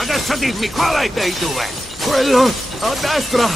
Adesso dimmi, qual è dei due? Quello a destra!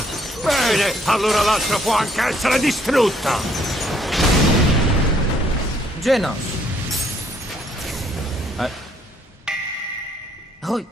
Bene, allora l'altro può anche essere distrutto! Genos. Eh. Oh,